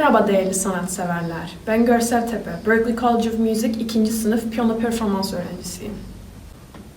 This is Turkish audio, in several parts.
Merhaba değerli sanatseverler. Ben Görsel Tepe, Berklee College of Music 2. sınıf piyano performans öğrencisiyim.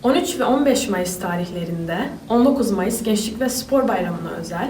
13 ve 15 Mayıs tarihlerinde 19 Mayıs Gençlik ve Spor Bayramı'na özel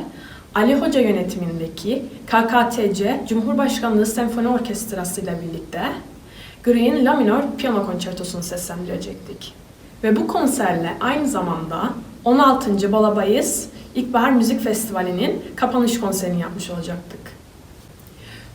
Ali Hoca yönetimindeki KKTC Cumhurbaşkanlığı Senfoni Orkestrası ile birlikte Grieg'in La Minor Piyano Konçertosunu seslendirecektik. Ve bu konserle aynı zamanda 16. Balabayız İlkbahar Müzik Festivali'nin kapanış konserini yapmış olacaktık.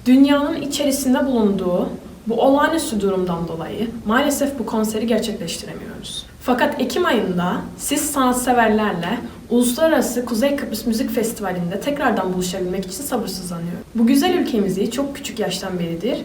Dünyanın içerisinde bulunduğu bu olağanüstü durumdan dolayı maalesef bu konseri gerçekleştiremiyoruz. Fakat Ekim ayında siz sanatseverlerle Uluslararası Kuzey Kıbrıs Müzik Festivali'nde tekrardan buluşabilmek için sabırsızlanıyorum. Bu güzel ülkemizi çok küçük yaştan beridir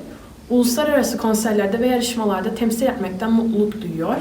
uluslararası konserlerde ve yarışmalarda temsil etmekten mutluluk duyuyor.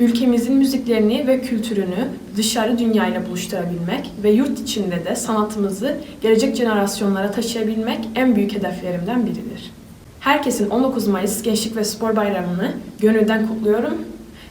Ülkemizin müziklerini ve kültürünü dışarı dünyayla buluşturabilmek ve yurt içinde de sanatımızı gelecek jenerasyonlara taşıyabilmek en büyük hedeflerimden biridir. Herkesin 19 Mayıs Gençlik ve Spor Bayramı'nı gönülden kutluyorum.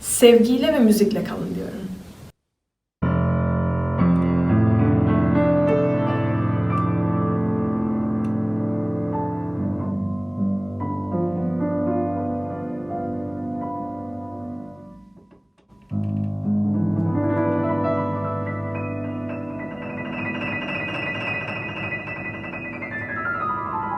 Sevgiyle ve müzikle kalın diyorum.